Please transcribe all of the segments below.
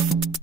you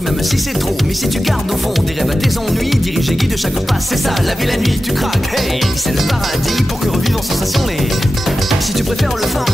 même si c'est trop. Mais si tu gardes au fond des rêves à tes ennuis, diriger guide chaque pas, c'est ça, la vie la nuit, tu craques. Hey, c'est le paradis pour que revive en sensation les. Si tu préfères le funky